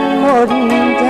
นหมดใจ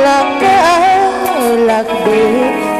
หลักได้หลักดี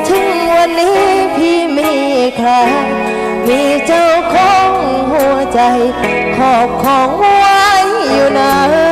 ถึงวันนี้พี่มีใครมีเจ้าของหัวใจขอบของไว้อยู่นะ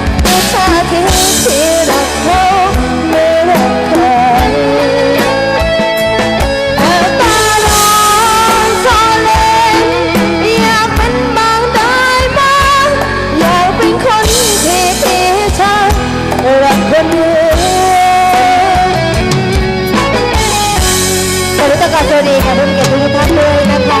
ดีค่ะสวัสดีค่ะทุกเกียรติทุกท่านเลยนะคะ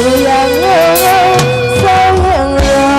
อยู่อย่างเงาเศร้าอย่างเรา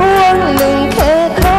วันหนึ่งแค่ขอ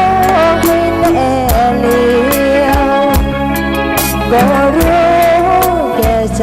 ให้แน่เลียวก็รู้แก่ใจ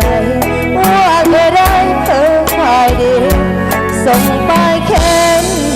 ว่าเคยได้เธอฝ่ายดีส่งไปแค่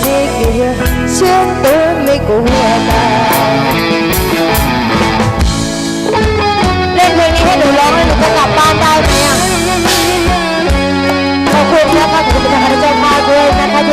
ดีเกียวเชื่อตัวไม่กลัว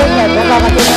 ยนะคะที่เหมือนประกอบบทีมาดู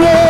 รั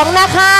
องนะคะ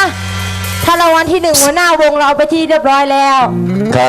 ถ้ารางวัลที่หนึ่งหัวหน้าวงเราเอาไปที่เรียบร้อยแล้ว ก็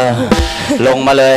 ลงมาเลย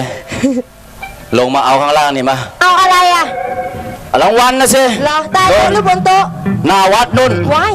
ลงมาเอาข้างล่างนี่มาเอาอะไรอะเอารางวัลนะสิเหรอใต้โต๊ะหรือบนโต๊ะหน้าวัดนุ่น ว้าย